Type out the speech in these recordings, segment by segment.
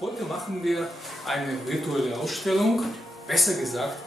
Heute machen wir eine virtuelle Ausstellung, besser gesagt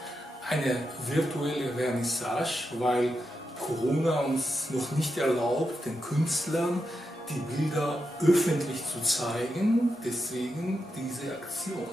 eine virtuelle Vernissage, weil Corona uns noch nicht erlaubt, den Künstlern die Bilder öffentlich zu zeigen. Deswegen diese Aktion.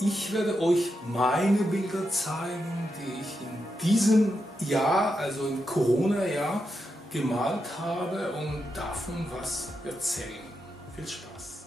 Ich werde euch meine Bilder zeigen, die ich in diesem Jahr, also im Corona-Jahr, gemalt habe und davon was erzählen. Viel Spaß!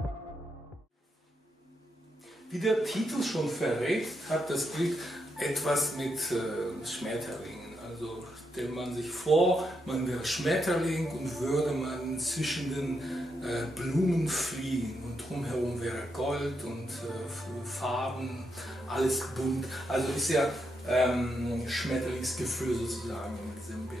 Der Titel schon verrät, hat das Bild etwas mit äh, Schmetterlingen. Also stellt man sich vor, man wäre Schmetterling und würde man zwischen den äh, Blumen fliegen und drumherum wäre Gold und äh, Farben, alles bunt. Also ist ja ähm, Schmetterlingsgefühl sozusagen in diesem Bild.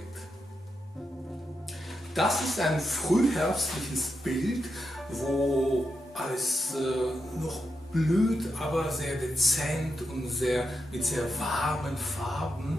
Das ist ein frühherbstliches Bild, wo alles äh, noch blüht, aber sehr dezent und sehr, mit sehr warmen Farben.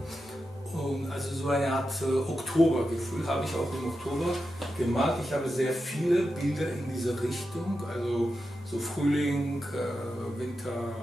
Und also so eine Art äh, Oktobergefühl habe ich auch im Oktober gemalt. Ich habe sehr viele Bilder in dieser Richtung, also so Frühling, äh, Winter,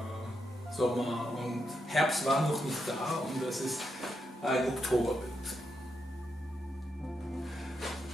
Sommer und Herbst war noch nicht da und das ist ein Oktoberbild.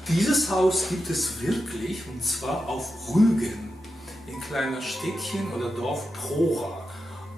Dieses Haus gibt es wirklich und zwar auf Rügen ein kleiner Städtchen oder Dorf Prora.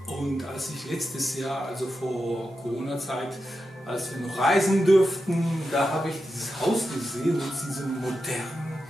Und als ich letztes Jahr, also vor Corona-Zeit, als wir noch reisen dürften, da habe ich dieses Haus gesehen mit diesem modernen,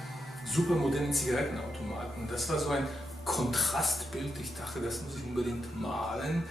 super modernen Zigarettenautomaten. Das war so ein Kontrastbild. Ich dachte, das muss ich unbedingt malen.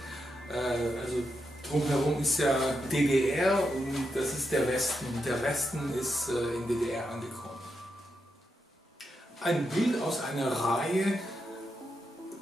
Äh, also drumherum ist ja DDR und das ist der Westen. Und der Westen ist äh, in DDR angekommen. Ein Bild aus einer Reihe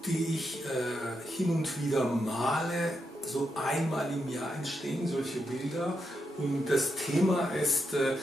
die ich äh, hin und wieder male. So einmal im Jahr entstehen solche Bilder. Und das Thema ist, äh,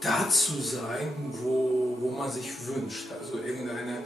da zu sein, wo, wo man sich wünscht. Also irgendeine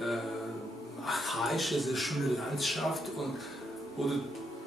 äh, archaische, sehr schöne Landschaft und wo du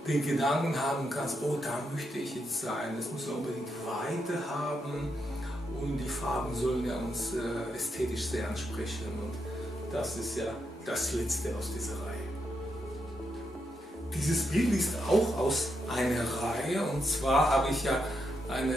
den Gedanken haben kannst, oh, da möchte ich jetzt sein. Es muss unbedingt Weite haben und die Farben sollen ja uns äh, ästhetisch sehr ansprechen. Und das ist ja das letzte aus dieser Reihe. Dieses Bild ist auch aus einer Reihe und zwar habe ich ja eine,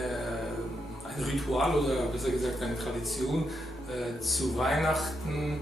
ein Ritual oder besser gesagt eine Tradition äh, zu Weihnachten,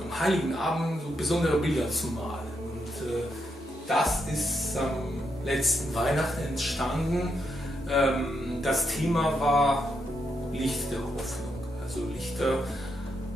am Heiligen Abend so besondere Bilder zu malen. Und äh, das ist am letzten Weihnachten entstanden. Ähm, das Thema war Licht der Hoffnung, also Lichter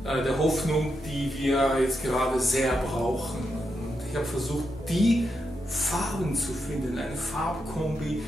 der Hoffnung, die wir jetzt gerade sehr brauchen. Und ich habe versucht, die Farben zu finden, eine Farbkombi,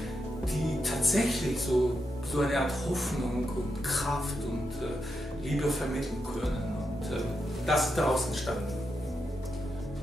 die tatsächlich so, so eine Art Hoffnung und Kraft und äh, Liebe vermitteln können. Und äh, das ist daraus entstanden.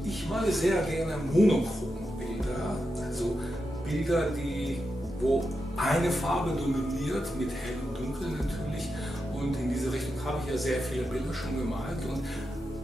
Ich male sehr gerne monochrome Bilder, also Bilder, die, wo eine Farbe dominiert, mit hell und dunkel natürlich, und in diese Richtung habe ich ja sehr viele Bilder schon gemalt. Und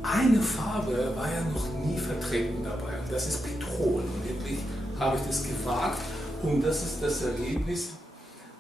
eine Farbe war ja noch nie vertreten dabei und das ist Petrol. Und wirklich habe ich das gewagt und das ist das Ergebnis.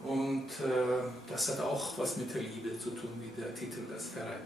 Und äh, das hat auch was mit der Liebe zu tun, wie der Titel das verrät.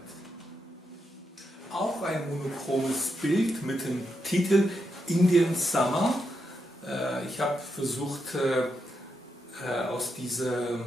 Auch ein monochromes Bild mit dem Titel Indian Summer. Äh, ich habe versucht, äh, äh aus dieser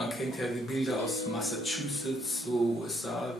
man kennt ja die Bilder aus Massachusetts, so USA,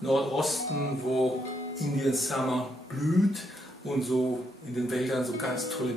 Nordosten, wo Indian Summer blüht und so in den Wäldern so ganz tolle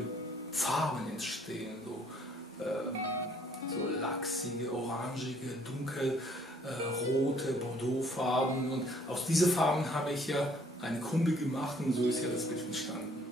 Farben entstehen, so ähm, so lachsige, orangige, dunkel äh, rote Bordeaux-Farben. Und aus diesen Farben habe ich ja eine Kombi gemacht und so ist ja das Bild entstanden.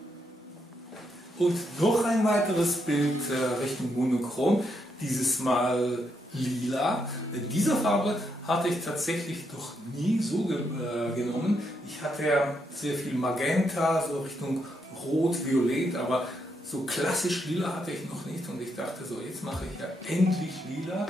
Und noch ein weiteres Bild äh, Richtung Monochrom, dieses Mal lila. Diese Farbe hatte ich tatsächlich noch nie so ge äh, genommen. Ich hatte ja sehr viel Magenta, so Richtung Rot, Violett, aber so klassisch lila hatte ich noch nicht und ich dachte so, jetzt mache ich ja endlich lila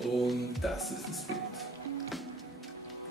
und das ist das Bild.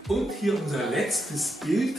Und hier unser letztes Bild.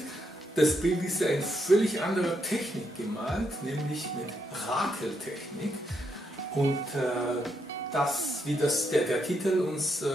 Das Bild ist ja in völlig anderer Technik gemalt, nämlich mit Rakeltechnik. Und äh, das, wie das der, der Titel uns äh,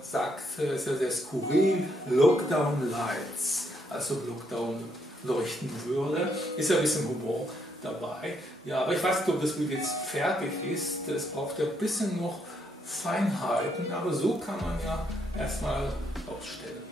sagt, äh, ist ja sehr skurril, Lockdown Lights, also Lockdown leuchten würde. Ist ja ein bisschen Humor dabei. Ja, aber ich weiß nicht, ob das Bild jetzt fertig ist. Es braucht ja ein bisschen noch Feinheiten, aber so kann man ja erstmal ausstellen.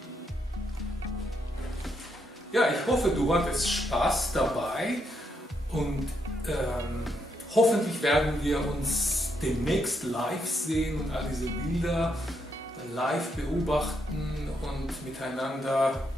Ja, ich hoffe, du hattest Spaß dabei und ähm, hoffentlich werden wir uns demnächst live sehen und all diese Bilder live beobachten und miteinander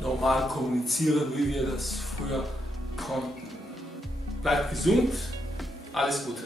normal kommunizieren, wie wir das früher konnten. Bleibt gesund, alles Gute.